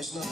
It's not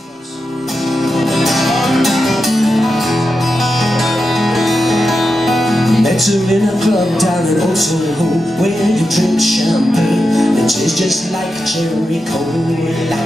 Met her in a club down in Oslo Where you drink champagne It tastes just like cherry cola.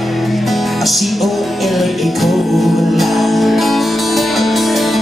A C-O-L-A cola.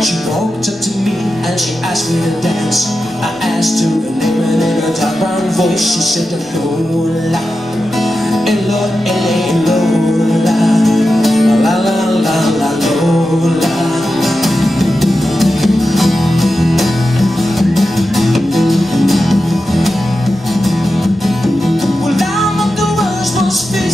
She walked up to me and she asked me to dance. I asked her her name and in a dark brown voice She said, Lola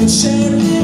you share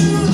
you.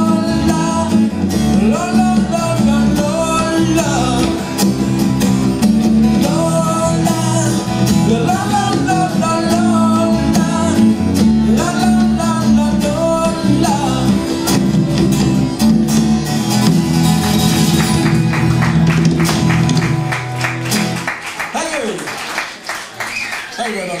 Hey, brother.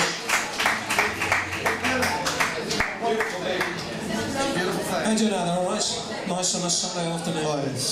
How you know they're all right? Nice on a Sunday afternoon. Oh, yes.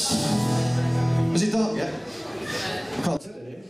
Was it dark yet? I can't tell you.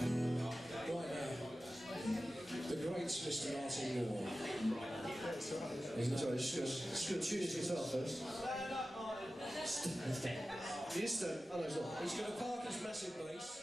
Right now. The great Mr. Martin Moore. Sorry, just going to tune his guitar first. He is stone. I know he's not. He's going to park his massive bass.